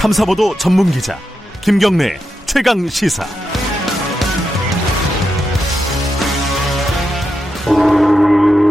탐사보도 전문 기자 김경래 최강 시사.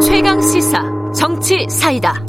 최강 시사 정치 사이다.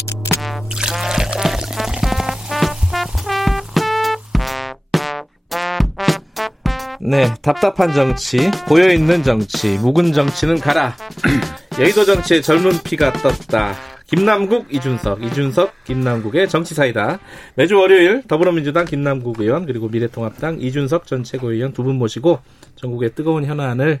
네, 답답한 정치, 고여있는 정치, 묵은 정치는 가라. 여의도 정치의 젊은 피가 떴다. 김남국, 이준석, 이준석, 김남국의 정치사이다. 매주 월요일 더불어민주당 김남국 의원 그리고 미래통합당 이준석 전 최고위원 두 분 모시고 전국의 뜨거운 현안을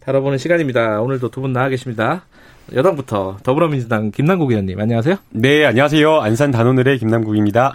다뤄보는 시간입니다. 오늘도 두 분 나와 계십니다. 여당부터 더불어민주당 김남국 의원님 안녕하세요. 네, 안녕하세요. 안산 단오늘의 김남국입니다.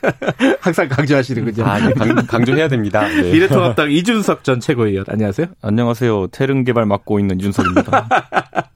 항상 강조하시는군요. 아, 네, 강, 조해야 됩니다. 네. 미래통합당 이준석 전 최고위원 안녕하세요. 안녕하세요. 태릉 개발 맡고 있는 이준석입니다.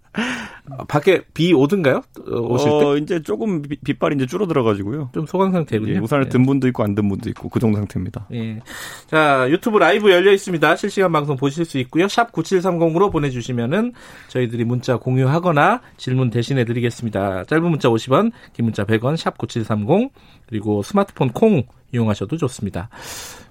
밖에 비 오든가요? 어, 오실 때? 어, 이제 조금 비, 빗발이 이제 줄어들어가지고요. 좀 소강 상태군요. 예, 우산을 든 분도 있고 안 든 분도 있고 그 정도 상태입니다. 예. 자, 유튜브 라이브 열려 있습니다. 실시간 방송 보실 수 있고요. 샵 9730으로 보내주시면은 저희들이 문자 공유하거나 질문 대신해 드리겠습니다. 짧은 문자 50원, 긴 문자 100원, 샵 9730 그리고 스마트폰 콩 이용하셔도 좋습니다.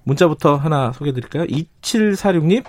문자부터 하나 소개해 드릴까요? 2746님,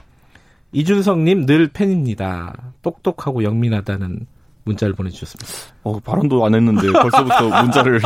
이준석님 늘 팬입니다. 똑똑하고 영민하다는 문자를 보내주셨습니다. 어, 발언도 안 했는데 벌써부터 문자를.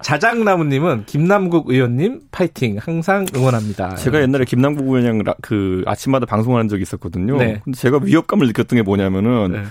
자작나무님은 김남국 의원님 파이팅 항상 응원합니다. 제가 옛날에 김남국 의원이랑 그 아침마다 방송을 한 적이 있었거든요. 네. 근데 제가 위협감을 느꼈던 게 뭐냐면은 네.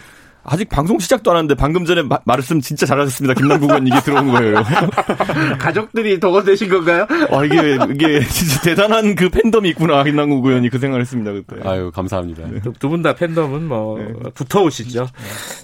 아직 방송 시작도 안 하는데 방금 전에 마, 말씀 진짜 잘하셨습니다. 김남국 의원 이게 들어온 거예요. 가족들이 동원되신 건가요? 아, 이게, 이게 진짜 대단한 그 팬덤이 있구나. 김남국 의원이 그 생각을 했습니다. 그때. 아유, 감사합니다. 네. 두분 다 팬덤은 뭐, 네. 붙어오시죠.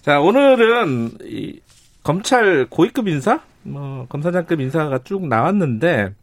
자, 오늘은 이 검찰 고위급 인사? 뭐, 검사장급 인사가 쭉 나왔는데,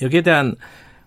여기에 대한,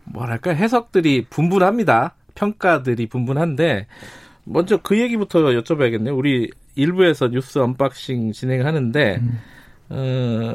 뭐랄까, 해석들이 분분합니다. 평가들이 분분한데, 먼저 그 얘기부터 여쭤봐야겠네요. 우리 1부에서 뉴스 unboxing 진행하는데 음. 어,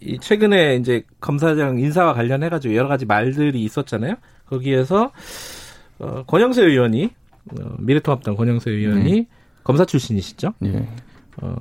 이 최근에 이제 검사장 인사와 관련해 가지고 여러 가지 말들이 있었잖아요. 거기에서 어, 권영세 의원이 어, 미래통합당 권영세 의원이 음. 검사 출신이시죠. 예. 어,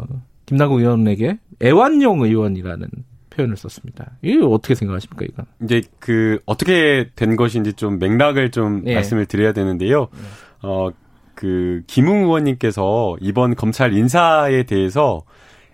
김남국 의원에게 애완용 의원이라는 표현을 썼습니다. 이거 어떻게 생각하십니까, 이건? 이제 그 어떻게 된 것인지 좀 맥락을 좀 예. 말씀을 드려야 되는데요. 예. 어, 그 김웅 의원님께서 이번 검찰 인사에 대해서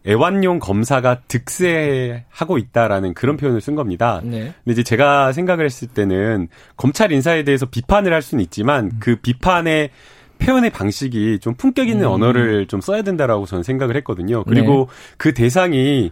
애완용 검사가 득세하고 있다라는 그런 표현을 쓴 겁니다. 네. 근데 이제 제가 생각을 했을 때는 검찰 인사에 대해서 비판을 할 수는 있지만 음. 그 비판의 표현의 방식이 좀 품격 있는 음. 언어를 좀 써야 된다라고 저는 생각을 했거든요. 그리고 네. 그 대상이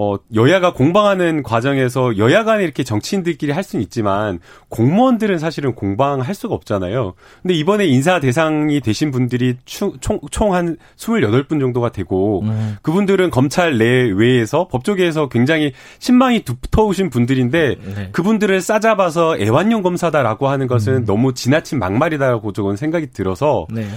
어, 여야가 공방하는 과정에서 여야 간에 이렇게 정치인들끼리 할 수는 있지만 공무원들은 사실은 공방할 수가 없잖아요. 근데 이번에 인사 대상이 되신 분들이 총, 총한 28분 정도가 되고 음. 그분들은 검찰 내외에서 법조계에서 굉장히 신망이 두터우신 분들인데 네. 그분들을 싸잡아서 애완용 검사다라고 하는 것은 음. 너무 지나친 막말이다라고 저는 생각이 들어서 네.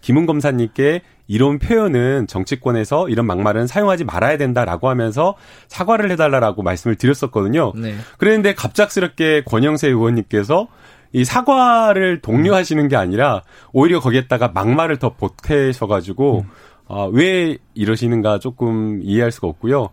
김은 검사님께 이런 표현은 정치권에서 이런 막말은 사용하지 말아야 된다라고 하면서 사과를 해달라라고 말씀을 드렸었거든요. 네. 그랬는데 갑작스럽게 권영세 의원님께서 이 사과를 독려하시는 게 아니라 오히려 거기에다가 막말을 더 보태셔가지고 음. 아, 왜 이러시는가 조금 이해할 수가 없고요.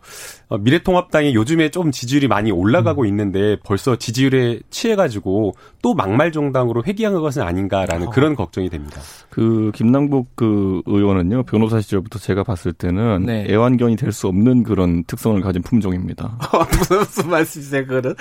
어, 미래통합당이 요즘에 좀 지지율이 많이 올라가고 음. 있는데 벌써 지지율에 취해가지고 또 막말 정당으로 회귀한 것은 아닌가라는 어. 그런 걱정이 됩니다. 그 김남국 그 의원은요 변호사 시절부터 제가 봤을 때는 네. 애완견이 될 수 없는 그런 특성을 가진 품종입니다. 무슨 말씀이세요, 그거는?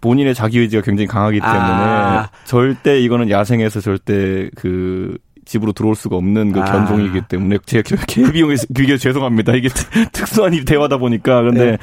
본인의 자기 의지가 굉장히 강하기 때문에 아. 절대 이거는 야생에서 절대 그 집으로 들어올 수가 없는 그 아. 견종이기 때문에 제가 개비용에 비교 죄송합니다. 이게 특수한 대화다 보니까 근데 네.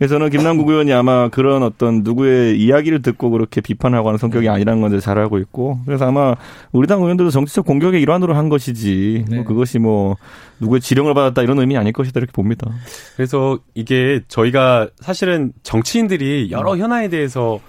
그래서 저는 김남국 의원이 아마 그런 어떤 누구의 이야기를 듣고 그렇게 비판하고 하는 성격이 네. 아니라는 건데 잘 알고 있고 그래서 아마 우리 당 의원들도 정치적 공격의 일환으로 한 것이지 뭐 네. 뭐 그것이 뭐 누구의 지령을 받았다 이런 의미 아닐 것이다 이렇게 봅니다. 그래서 이게 저희가 사실은 정치인들이 여러 현안에 대해서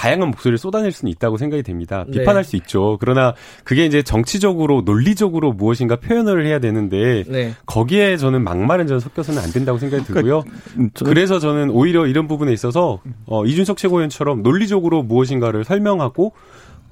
다양한 목소리를 쏟아낼 수는 있다고 생각이 됩니다. 네. 비판할 네. 수 있죠. 그러나 그게 이제 정치적으로 논리적으로 무엇인가 표현을 해야 되는데 네. 거기에 저는 막말은 저는 섞여서는 안 된다고 생각이 들고요. 그러니까 그래서 저는 오히려 이런 부분에 있어서 어, 이준석 최고위원처럼 논리적으로 무엇인가를 설명하고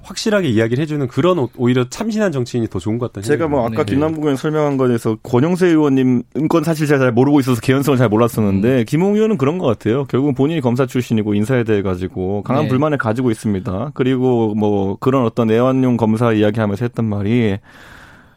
확실하게 이야기를 해주는 그런 오히려 참신한 정치인이 더 좋은 것 같다는 제가 뭐 아까 네. 김남국 의원 설명한 거에서 권영세 의원님 은권 사실 제가 잘 모르고 있어서 개연성을 잘 몰랐었는데 음. 김홍 의원은 그런 것 같아요. 결국 본인이 검사 출신이고 인사에 대해 가지고 강한 네. 불만을 가지고 있습니다. 그리고 뭐 그런 어떤 애완용 검사 이야기하면서 했던 말이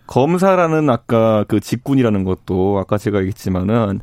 검사라는 아까 그 직군이라는 것도 아까 제가 얘기했지만은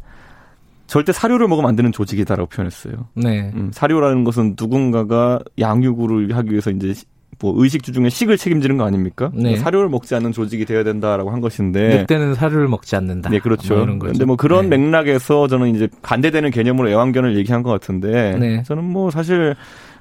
절대 사료를 먹으면 안 되는 조직이다라고 표현했어요. 네. 음, 사료라는 것은 누군가가 양육을 하기 위해서 이제 뭐 의식주 중에 식을 책임지는 거 아닙니까? 네. 뭐 사료를 먹지 않는 조직이 되어야 된다라고 한 것인데 늑대는 사료를 먹지 않는다. 네, 그렇죠. 뭐 그런데 뭐 그런 네. 맥락에서 저는 이제 반대되는 개념으로 애완견을 얘기한 것 같은데 네. 저는 뭐 사실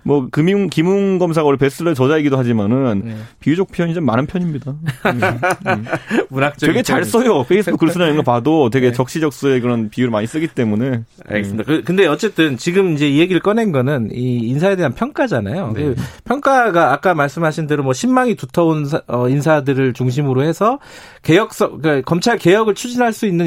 뭐 금융 김웅 검사가 원래 베스트셀러 저자이기도 하지만은 네. 비유적 표현이 좀 많은 편입니다. 음, 음. 문학적 되게 잘 써요. 페이스북 글 쓰는 거 봐도 되게 네. 적시적소의 그런 비유를 많이 쓰기 때문에. 알겠습니다. 음. 근데 어쨌든 지금 이제 이 얘기를 꺼낸 거는 이 인사에 대한 평가잖아요. 네. 그 평가가 아까 말씀하신 대로 뭐 신망이 두터운 어, 인사들을 중심으로 해서 개혁서 그러니까 검찰 개혁을 추진할 수 있는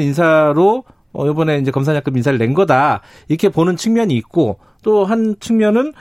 인사로 어, 이번에 이제 검사장급 인사를 낸 거다. 이렇게 보는 측면이 있고 또 한 측면은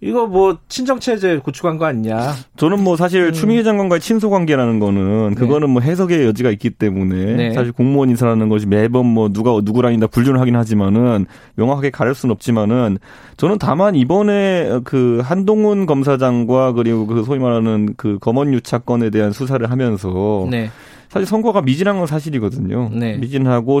이거 뭐 친정 체제 구축한 거 아니냐? 저는 뭐 사실 음. 추미애 장관과의 친소 관계라는 거는 네. 그거는 네. 뭐 해석의 여지가 있기 때문에 네. 사실 공무원 인사라는 것이 매번 뭐 누가 누구랑이다 분류를 하긴 하지만은 명확하게 가릴 수는 없지만은 저는 다만 이번에 그 한동훈 검사장과 그리고 그 소위 말하는 그 검언 유착 건에 대한 수사를 하면서 네. 사실 선거가 미진한 건 사실이거든요. 네. 미진하고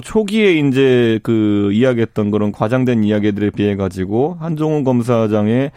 초기에 이제 그 이야기했던 그런 과장된 이야기들에 비해 가지고 한종훈 검사장의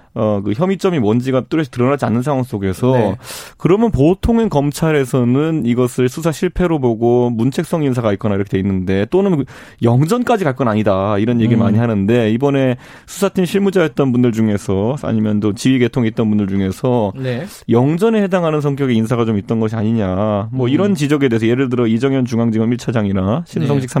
어, 그 혐의점이 뭔지가 뚜렷이 드러나지 않는 상황 속에서 네. 그러면 보통은 검찰에서는 이것을 수사 실패로 보고 문책성 인사가 있거나 이렇게 돼 있는데 또는 영전까지 갈 건 아니다 이런 얘기 음. 많이 하는데 이번에 수사팀 실무자였던 분들 중에서 아니면 또 지휘 계통이 있던 분들 중에서 네. 영전에 해당하는 성격의 인사가 좀 있던 것이 아니냐 뭐 음. 이런 지적에 대해서 예를 들어 이정현 중앙지검 1차장이나 신성식 네.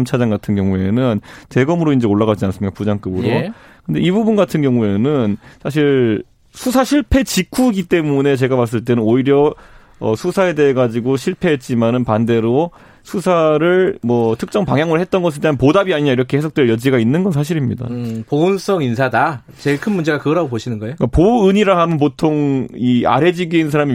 3차장 같은 경우에는 대검으로 이제 올라가지 않습니까 부장급으로 예. 근데 이 부분 같은 경우에는 사실 수사 실패 직후이기 때문에 제가 봤을 때는 오히려 어, 수사에 대해 가지고 실패했지만은 반대로 수사를 뭐 특정 방향으로 했던 것에 대한 보답이 아니냐 이렇게 해석될 여지가 있는 건 사실입니다. 음, 보은성 인사다. 제일 큰 문제가 그거라고 보시는 거예요? 그러니까 보은이라 하면 보통 이 아래지기인 사람이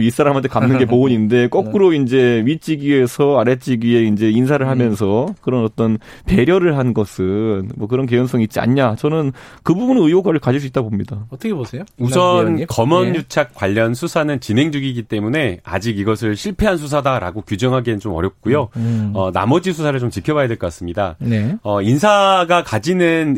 윗사람한테 갚는 게 보은인데 거꾸로 네. 이제 윗지기에서 아래지기에 이제 인사를 음. 하면서 음. 그런 어떤 배려를 한 것은 뭐 그런 개연성이 있지 않냐. 저는 그 부분은 의혹을 가질 수 있다 봅니다. 어떻게 보세요? 우선 검언 네. 유착 관련 수사는 진행 중이기 때문에 아직 이것을 실패한 수사다라고 규정하기엔 좀 어렵고요. 음. 음. 어, 나머지 수사를 좀 지켜봐야 될 것 같습니다. 네. 어, 인사가 가지는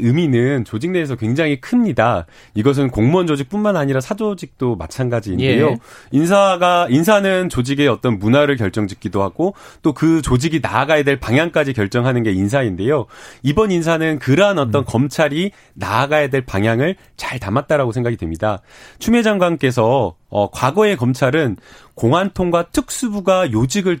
의미는 조직 내에서 굉장히 큽니다. 이것은 공무원 조직뿐만 아니라 사조직도 마찬가지인데요. 예. 인사가 인사는 조직의 어떤 문화를 결정짓기도 하고 또 그 조직이 나아가야 될 방향까지 결정하는 게 인사인데요. 이번 인사는 그러한 어떤 음. 검찰이 나아가야 될 방향을 잘 담았다라고 생각이 됩니다. 추미애 장관께서 어, 과거의 검찰은 공안통과 특수부가 요직을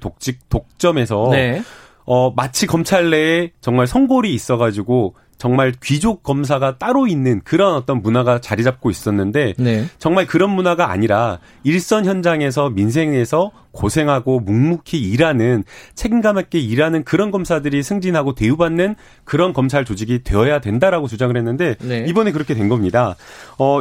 독직, 독점해서 네. 어, 마치 검찰 내에 정말 성골이 있어가지고 정말 귀족 검사가 따로 있는 그런 어떤 문화가 자리 잡고 있었는데 네. 정말 그런 문화가 아니라 일선 현장에서 민생에서 고생하고 묵묵히 일하는 책임감 있게 일하는 그런 검사들이 승진하고 대우받는 그런 검찰 조직이 되어야 된다라고 주장을 했는데 네. 이번에 그렇게 된 겁니다. 어,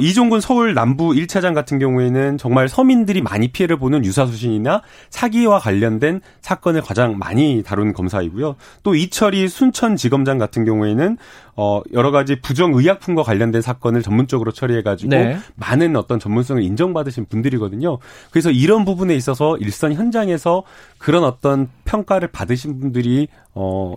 이종근 서울 남부 1차장 같은 경우에는 정말 서민들이 많이 피해를 보는 유사 수신이나 사기와 관련된 사건을 가장 많이 다룬 검사이고요. 또 이철이 순천지검장 같은 경우에는 어, 여러 가지 부정 의약품과 관련된 사건을 전문적으로 처리해 가지고 네. 많은 어떤 전문성을 인정받으신 분들이거든요. 그래서 이런 부분에 있어서 일선 현장에서 그런 어떤 평가를 받으신 분들이 어,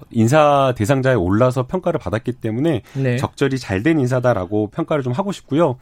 인사 대상자에 올라서 평가를 받았기 때문에 네. 적절히 잘 된 인사다라고 평가를 좀 하고 싶고요.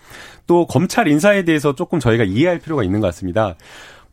또 검찰 인사에 대해서 조금 저희가 이해할 필요가 있는 것 같습니다.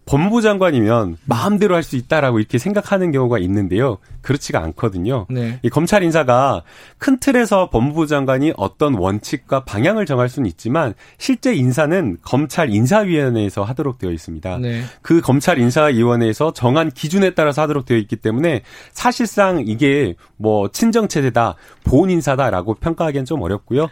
법무부 장관이면 마음대로 할 수 있다라고 이렇게 생각하는 경우가 있는데요. 그렇지가 않거든요. 네. 이 검찰 인사가 큰 틀에서 법무부 장관이 어떤 원칙과 방향을 정할 수는 있지만 실제 인사는 검찰 인사위원회에서 하도록 되어 있습니다. 네. 그 검찰 인사위원회에서 정한 기준에 따라서 하도록 되어 있기 때문에 사실상 이게 뭐 친정 체제다, 보훈 인사다라고 평가하기엔 좀 어렵고요.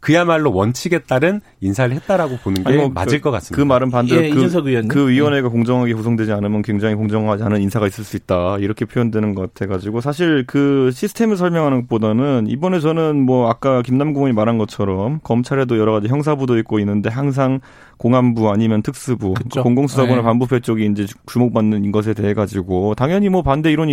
그야말로 원칙에 따른 인사를 했다라고 보는 게뭐 맞을 그, 것 같습니다. 그 말은 반대로 예, 그, 그 위원회가 공정 공정하게 구성되지 않으면 굉장히 공정하지 않은 인사가 있을 수 있다 이렇게 표현되는 것 같아가지고 사실 그 시스템을 설명하는 것보다는 이번에 저는 뭐 아까 김남국 의원이 말한 것처럼 검찰에도 여러 가지 형사부도 있고 있는데 항상 공안부 아니면 특수부 그쵸. 공공수사부나 네. 반부패 쪽이 이제 주목받는 것에 대해 가지고 당연히 뭐 반대 이론이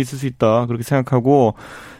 있을 수 있다 그렇게 생각하고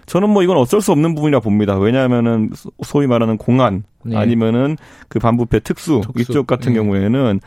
저는 뭐 이건 어쩔 수 없는 부분이라 봅니다. 왜냐하면은 소위 말하는 공안 네. 아니면은 그 반부패 특수, 특수. 이쪽 같은 네. 경우에는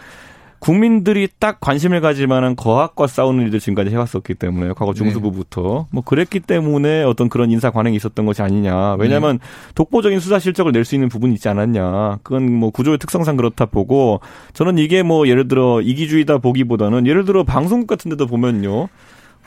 국민들이 딱 관심을 가질 만한 거학과 싸우는 일들 지금까지 해왔었기 때문에 과거 중수부부터 네. 뭐 그랬기 때문에 어떤 그런 인사 관행이 있었던 것이 아니냐. 왜냐하면 네. 독보적인 수사 실적을 낼 수 있는 부분이 있지 않았냐. 그건 뭐 구조의 특성상 그렇다 보고 저는 이게 뭐 예를 들어 이기주의다 보기보다는 예를 들어 방송국 같은 데도 보면요.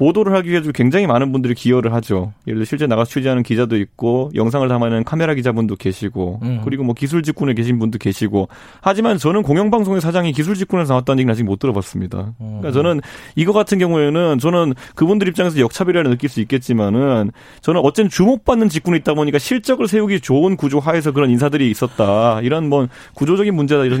보도를 하기 위해서 굉장히 많은 분들이 기여를 하죠. 예를 들어 실제 나가서 취재하는 기자도 있고 영상을 담아내는 카메라 기자분도 계시고 음. 그리고 뭐 기술 직군에 계신 분도 계시고 하지만 저는 공영방송의 사장이 기술 직군에서 나왔다는 얘기는 아직 못 들어봤습니다. 그러니까 음. 저는 이거 같은 경우에는 저는 그분들 입장에서 역차별이라 느낄 수 있겠지만은 저는 어쨌든 주목받는 직군이 있다 보니까 실적을 세우기 좋은 구조 하에서 그런 인사들이 있었다. 이런 뭐 구조적인 문제다 이런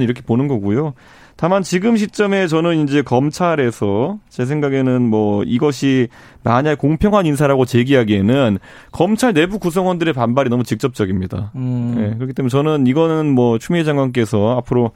이렇게 보는 거고요. 다만 지금 시점에 저는 이제 검찰에서 제 생각에는 뭐 이것이 만약 공평한 인사라고 제기하기에는 검찰 내부 구성원들의 반발이 너무 직접적입니다. 음. 네, 그렇기 때문에 저는 이거는 뭐 추미애 장관께서 앞으로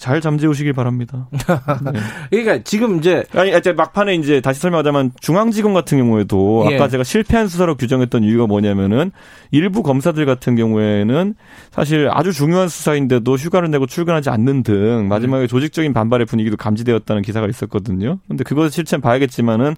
잘 잠재우시길 바랍니다. 네. 그러니까 지금 이제 아니 이제 막판에 이제 다시 설명하자면 중앙지검 같은 경우에도 예. 아까 제가 실패한 수사로 규정했던 이유가 뭐냐면은 일부 검사들 같은 경우에는 사실 아주 중요한 수사인데도 휴가를 내고 출근하지 않는 등 마지막에 음. 조직적인 반발의 분위기도 감지되었다는 기사가 있었거든요. 근데 그것을 실체는 봐야겠지만은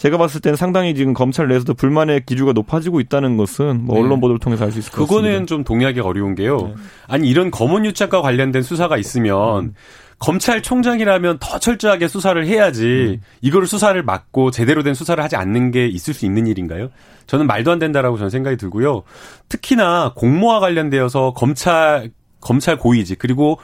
제가 봤을 때는 상당히 지금 검찰 내에서도 불만의 기류가 높아지고 있다는 것은 뭐 네. 언론 보도를 통해서 알 수 있을 것 같습니다. 그거는 좀 동의하기 어려운 게요. 네. 아니 이런 검은 유착과 관련된 수사가 있으면 음. 검찰총장이라면 더 철저하게 수사를 해야지 음. 이거를 수사를 막고 제대로 된 수사를 하지 않는 게 있을 수 있는 일인가요? 저는 말도 안 된다라고 저는 생각이 들고요. 특히나 공모와 관련되어서 검찰 검찰 고위직 그리고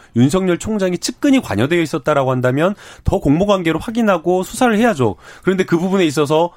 윤석열 총장이 측근이 관여되어 있었다라고 한다면 더 공모관계로 확인하고 수사를 해야죠. 그런데 그 부분에 있어서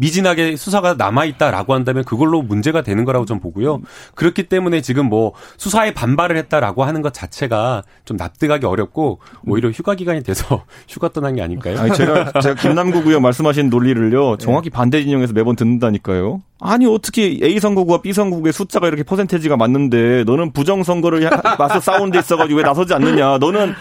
미진하게 수사가 남아있다라고 한다면 그걸로 문제가 되는 거라고 좀 보고요. 그렇기 때문에 지금 뭐 수사에 반발을 했다라고 하는 것 자체가 좀 납득하기 어렵고 오히려 휴가 기간이 돼서 휴가 떠난 게 아닐까요? 아니, 제가, 제가 김남국 의원 말씀하신 논리를요. 정확히 반대 진영에서 매번 듣는다니까요. 아니 어떻게 A 선거구와 B 선거구의 숫자가 이렇게 퍼센테지가 맞는데 너는 부정 선거를 맞서 싸우는 데 있어가지고 왜 나서지 않느냐? 너는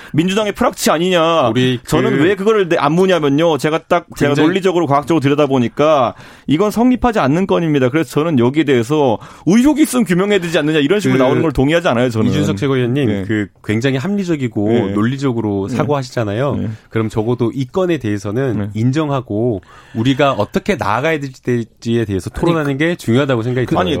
민주당의 프락치 아니냐? 그 저는 왜 그거를 안 묻냐면요. 제가 딱 제가 논리적으로 과학적으로 들여다 보니까 이건 성립하지 않는 건입니다. 그래서 저는 여기에 대해서 의혹이 있으면 규명해야 되지 않느냐 이런 식으로 그 나오는 걸 동의하지 않아요. 저는 이준석 최고위원님 네. 그 굉장히 합리적이고 네. 논리적으로 네. 사고하시잖아요. 네. 그럼 적어도 이 건에 대해서는 네. 인정하고 우리가 어떻게 나아가야 될지에 대해서 토론하는 하는 게 중요하다고 생각이 들어요. 아니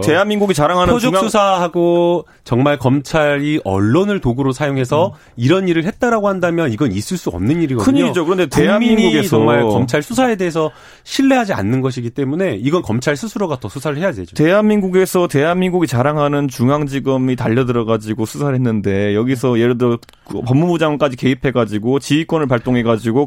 대한민국이 자랑하는 표적 중앙... 수사하고 정말 검찰이 언론을 도구로 사용해서 음. 이런 일을 했다라고 한다면 이건 있을 수 없는 일이거든요. 큰일이죠. 그런데 대한민국에서 정말 검찰 수사에 대해서 신뢰하지 않는 것이기 때문에 이건 검찰 스스로가 더 수사를 해야 되죠. 대한민국에서 대한민국이 자랑하는 중앙지검이 달려들어가지고 수사를 했는데 여기서 예를 들어 그 법무부 장관까지 개입해가지고 지휘권을 발동해가지고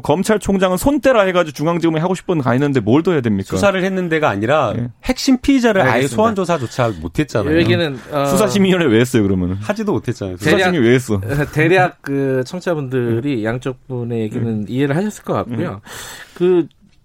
검찰총장은 손대라 해가지고 중앙지검에 하고 싶은 가 있는데 뭘 더 해야 됩니까? 수사를 했는 데가 아니라 네. 핵심 핵심 피의자를 알겠습니다. 아예 소환 조사조차 못했잖아요. 여기는 어... 수사심의위원회 왜 했어요 그러면? 하지도 못했잖아요. 수사심의 왜 했어? 대략 그 청취자분들이 양쪽 분의 얘기는 음. 이해를 하셨을 것 같고요. 음.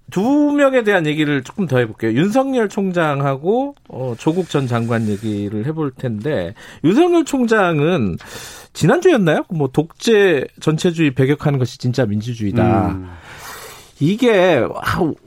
그두 명에 대한 얘기를 조금 더 해볼게요. 윤석열 총장하고 어, 조국 전 장관 얘기를 해볼 텐데 윤석열 총장은 지난주였나요? 뭐 독재 전체주의 배격하는 것이 진짜 민주주의다. 음. 이게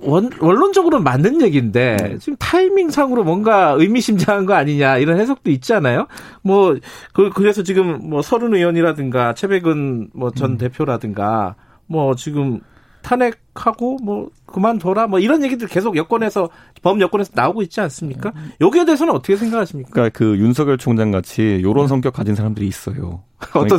원, 원론적으로는 맞는 얘기인데 음. 지금 타이밍상으로 뭔가 의미심장한 거 아니냐 이런 해석도 있잖아요. 뭐 그, 그래서 지금 뭐 서른 의원이라든가 최백은 뭐전 음. 대표라든가 뭐 지금 탄핵하고 뭐 그만둬라 뭐 이런 얘기들 계속 여권에서 법 여권에서 나오고 있지 않습니까? 여기에 대해서는 어떻게 생각하십니까? 그러니까 그 윤석열 총장 같이 요런 성격 가진 사람들이 있어요. 어떤 그러니까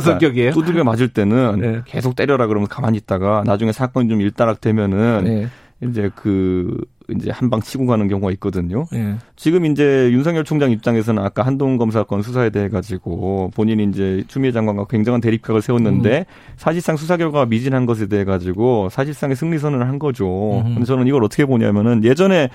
성격이에요? 두들겨 맞을 때는 네. 계속 때려라 그러면 가만히 있다가 나중에 사건이 좀 일단락 되면은 네. 이제 그 이제 한 방 치고 가는 경우가 있거든요. 예. 지금 이제 윤석열 총장 입장에서는 아까 한동훈 검사 건 수사에 대해 가지고 본인이 이제 추미애 장관과 굉장한 대립각을 세웠는데 음. 사실상 수사 결과가 미진한 것에 대해 가지고 사실상의 승리 선언을 한 거죠. 음. 근데 저는 이걸 어떻게 보냐면은 예전에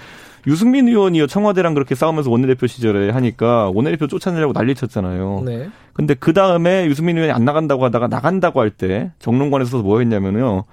유승민 의원이요 청와대랑 그렇게 싸우면서 원내대표 시절에 하니까 원내대표 쫓아내려고 난리 쳤잖아요. 네. 근데 그 다음에 유승민 의원이 안 나간다고 하다가 나간다고 할 때 정론관에서 뭐 했냐면요.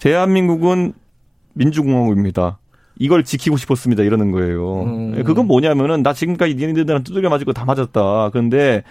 대한민국은 민주공화국입니다. 이걸 지키고 싶었습니다. 이러는 거예요. 음. 그건 뭐냐면은 나 지금까지 니네들한테 두들겨 맞고 다 맞았다. 그런데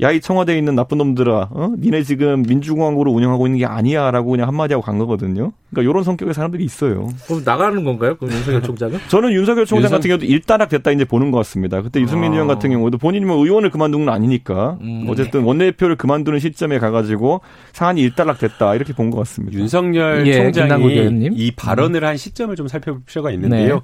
야, 이 청와대에 있는 나쁜 놈들아, 어? 니네 지금 민주공화국으로 운영하고 있는 게 아니야. 라고 그냥 한마디 하고 간 거거든요. 그러니까 이런 성격의 사람들이 있어요. 그럼 나가는 건가요? 그럼 윤석열 총장은? 저는 윤석열 총장 윤석... 같은 경우도 일단락 됐다 이제 보는 것 같습니다. 그때 유승민 아. 의원 같은 경우도 본인이 뭐 의원을 그만둔 건 아니니까 음. 어쨌든 원내대표를 그만두는 시점에 가가지고 상한이 일단락 됐다 이렇게 본 것 같습니다. 윤석열 예, 총장이 이 발언을 한 시점을 좀 살펴볼 필요가 있는데요. 네.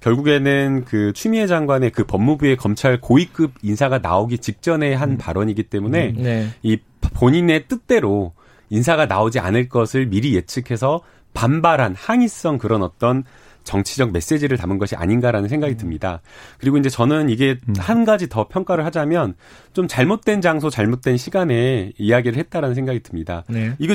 결국에는 그 추미애 장관의 그 법무부의 검찰 고위급 인사가 나오기 직전에 한 음. 발언이기 때문에 음. 네. 이 본인의 뜻대로 인사가 나오지 않을 것을 미리 예측해서 반발한 항의성 그런 어떤 정치적 메시지를 담은 것이 아닌가라는 생각이 듭니다. 그리고 이제 저는 이게 음. 한 가지 더 평가를 하자면 좀 잘못된 장소, 잘못된 시간에 이야기를 했다라는 생각이 듭니다. 네. 이거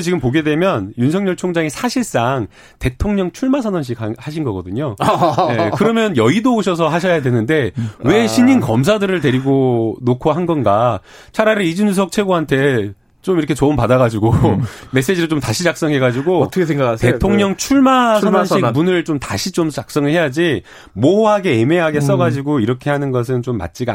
지금 보게 되면 윤석열 총장이 사실상 대통령 출마 선언식 하신 거거든요. 네, 그러면 여의도 오셔서 하셔야 되는데 왜 아. 신인 검사들을 데리고 놓고 한 건가? 차라리 이준석 최고한테 좀 이렇게 조언 받아가지고 음. 메시지를 좀 다시 작성해가지고 어떻게 생각하세요? 대통령 그 출마, 출마 선언식 문을 좀 다시 좀 작성을 해야지 모호하게 애매하게 음. 써가지고 이렇게 하는 것은 좀 맞지가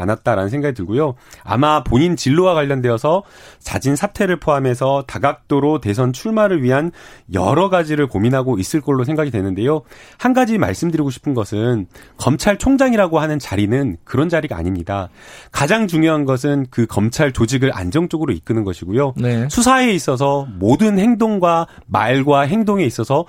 않았다라는 생각이 들고요. 아마 본인 진로와 관련되어서 자진 사퇴를 포함해서 다각도로 대선 출마를 위한 여러 가지를 고민하고 있을 걸로 생각이 되는데요. 한 가지 말씀드리고 싶은 것은 검찰총장이라고 하는 자리는 그런 자리가 아닙니다. 가장 중요한 것은 그 검찰 조직을 안정적으로 이끄는 것이고요. 네. 수사에 있어서 모든 행동과 말과 행동에 있어서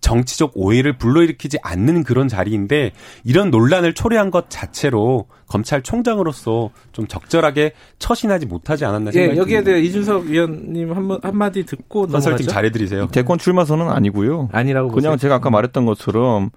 정치적 오해를 불러일으키지 않는 그런 자리인데 이런 논란을 초래한 것 자체로 검찰총장으로서 좀 적절하게 처신하지 못하지 않았나 생각이 예, 여기에 대해 이준석 위원님 한, 한마디 듣고 컨설팅 잘해드리세요. 대권 출마선은 아니고요. 아니라고 그냥 보세요? 제가 아까 말했던 것처럼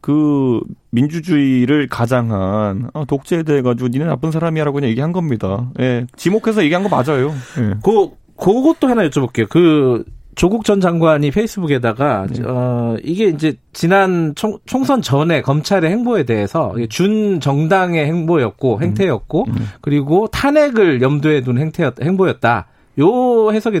그 민주주의를 가장한 어, 독재에 대해 가지고 니네 나쁜 사람이야라고 그냥 얘기한 겁니다. 예, 지목해서 얘기한 거 맞아요. 예. 그 그것도 하나 여쭤볼게요. 그 조국 전 장관이 페이스북에다가 네. 어 이게 이제 지난 총, 총선 전에 검찰의 행보에 대해서 준 정당의 행보였고 행태였고 음. 음. 그리고 탄핵을 염두에 둔 행태였 행보였다. 요 해석에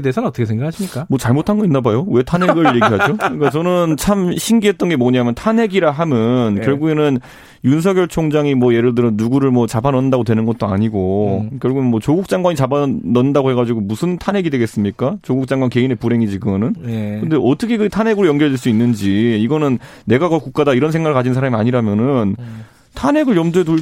대해서는 어떻게 생각하십니까? 뭐 잘못한 거 있나 봐요. 왜 탄핵을 얘기하죠? 그러니까 저는 참 신기했던 게 뭐냐면 탄핵이라 하면 네. 결국에는 윤석열 총장이 뭐 예를 들어 누구를 뭐 잡아넣는다고 되는 것도 아니고 음. 결국은 뭐 조국 장관이 잡아넣는다고 해가지고 무슨 탄핵이 되겠습니까? 조국 장관 개인의 불행이지 그거는. 네. 근데 어떻게 그 탄핵으로 연결될 수 있는지 이거는 내가 그 국가다 이런 생각을 가진 사람이 아니라면은. 음. 탄핵을 염두에 둘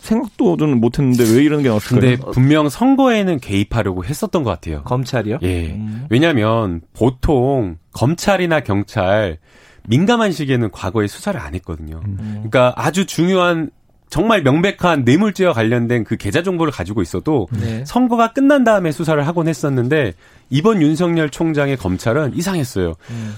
생각도 저는 못했는데 왜 이런 게 나왔을까요? 근데 분명 선거에는 개입하려고 했었던 것 같아요. 검찰이요? 예. 음. 왜냐하면 보통 검찰이나 경찰 민감한 시기에는 과거에 수사를 안 했거든요. 음. 그러니까 아주 중요한 정말 명백한 뇌물죄와 관련된 그 계좌 정보를 가지고 있어도 네. 선거가 끝난 다음에 수사를 하곤 했었는데 이번 윤석열 총장의 검찰은 이상했어요. 음.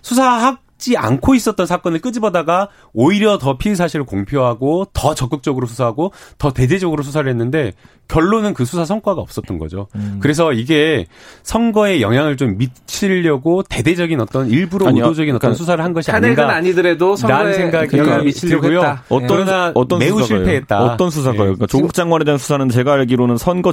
수사 학지 않고 있었던 사건을 끄집어다가 오히려 더 피의 사실을 공표하고 더 적극적으로 수사하고 더 대대적으로 수사를 했는데 결론은 그 수사 성과가 없었던 거죠. 음. 그래서 이게 선거에 영향을 좀 미치려고 대대적인 어떤 일부러 아니요. 의도적인 그러니까 어떤 수사를 한 것이 아닌가. 아니더라도 선거에 생각이 영향을 미치려고 했다. 어떤 네. 어떤 매우 수사가요? 실패했다. 어떤 수사가요? 네. 그러니까 조국 장관에 대한 수사는 제가 알기로는 선거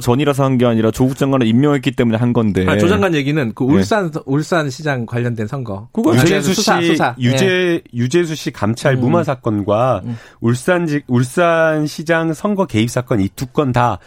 전이라서 한 게 아니라 조국 장관을 임명했기 때문에 한 건데. 아, 조 장관 얘기는 그 네. 울산 네. 울산 시장 관련된 선거. 그거 유재수 씨 수사. 유재 네. 유재수 씨 감찰 음. 무마 사건과 음. 울산 울산 시장 선거 개입 사건 이 두 건 다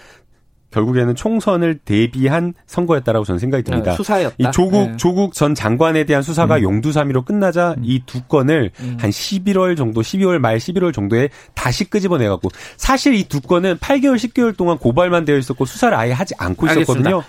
결국에는 총선을 대비한 선거였다라고 저는 생각이 듭니다. 네, 수사였다. 이 조국 네. 조국 전 장관에 대한 수사가 음. 용두사미로 끝나자 음. 이두 건을 음. 한 11월 정도, 12월 말 11월 정도에 다시 끄집어내 갖고 사실 이 두 건은 8개월, 10개월 동안 고발만 되어 있었고 수사를 아예 하지 않고 있었거든요.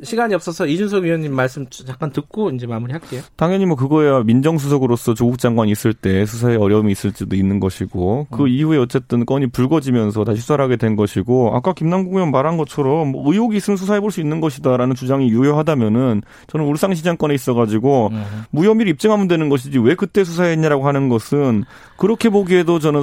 음. 시간이 없어서 이준석 위원님 말씀 잠깐 듣고 이제 마무리할게요. 당연히 뭐 그거야 민정수석으로서 조국 장관이 있을 때 수사에 어려움이 있을 수도 있는 것이고 그 음. 이후에 어쨌든 건이 불거지면서 다시 수사를 하게 된 것이고 아까 김남국 의원 말한 것처럼 뭐 의혹이 있으면 수사해 볼 수 있는 것이다라는 주장이 유효하다면은 저는 울산시장 건에 있어가지고 음. 무혐의를 입증하면 되는 것이지 왜 그때 수사했냐라고 하는 것은 그렇게 보기에도 저는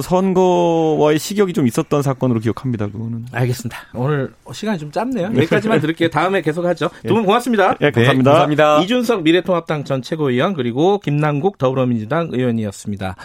선거와의 시격이 좀 있었던 사건으로 기억합니다. 그거는. 알겠습니다. 오늘 시간이 좀 짧네요. 여기까지만 들을게요. 다음에 계속하죠. 두 분 고맙습니다. 네, 감사합니다. 네, 감사합니다. 이준석 미래통합당 전 최고위원 그리고 김남국 더불어민주당 의원이었습니다.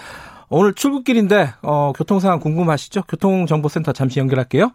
오늘 출국길인데 어, 교통 상황 궁금하시죠? 교통정보센터 잠시 연결할게요.